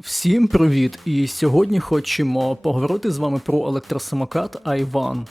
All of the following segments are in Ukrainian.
Всім привіт! І сьогодні хочемо поговорити з вами про електросамокат i1.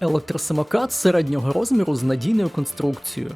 Електросамокат середнього розміру з надійною конструкцією.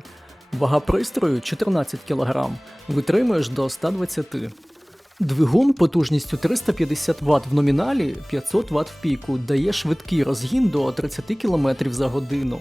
Вага пристрою 14 кг, витримуєш до 120 Двигун потужністю 350 Вт в номіналі, 500 Вт в піку, дає швидкий розгін до 30 км за годину.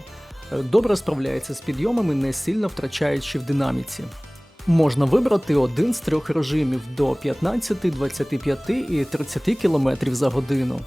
Добре справляється з підйомами, не сильно втрачаючи в динаміці. Можна вибрати один з трьох режимів до 15, 25 і 30 км за годину.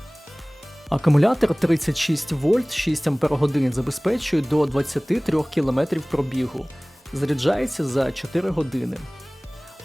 Акумулятор 36 вольт 6 Ах забезпечує до 23 км пробігу. Заряджається за 4 години.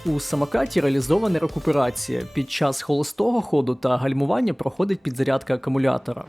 У самокаті реалізована рекуперація. Під час холостого ходу та гальмування проходить підзарядка акумулятора.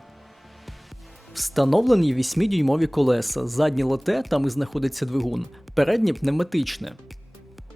Встановлені 8-дюймові колеса, заднє лоте, там і знаходиться двигун, переднє пневматичне.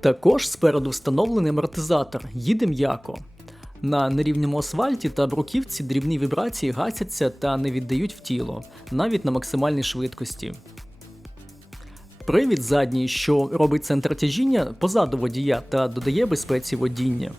Також спереду встановлений амортизатор, їде м'яко. На нерівному асфальті та бруківці дрібні вібрації гасяться та не віддають в тіло, навіть на максимальній швидкості. Привід задній, що робить центр тяжіння позаду водія та додає безпеці водіння.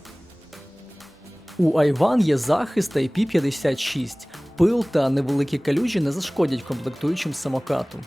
У Айван є захист IP56. Пил та невеликі калюжі не зашкодять комплектуючим самокату.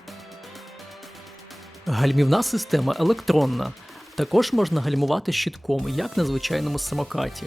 Гальмівна система електронна. Також можна гальмувати щитком, як на звичайному самокаті.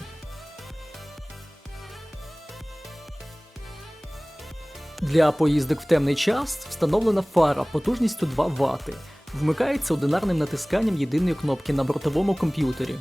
Для поїздок в темний час встановлена фара потужністю 2 Вт. Вмикається одинарним натисканням єдиної кнопки на бортовому комп'ютері.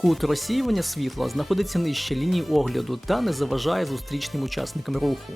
Кут розсіювання світла знаходиться нижче лінії огляду та не заважає зустрічним учасникам руху.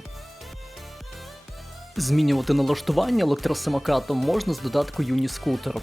Змінювати налаштування електросамокатом можна з додатку Uniscooter.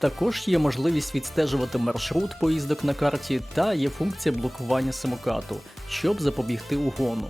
Також є можливість відстежувати маршрут поїздок на карті та є функція блокування самокату, щоб запобігти угону.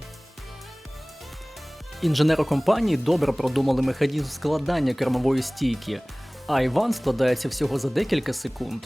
Інженери компанії добре продумали механізм складання кермової стійки, а Іван складається всього за декілька секунд.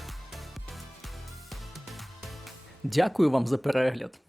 Дякую вам за перегляд.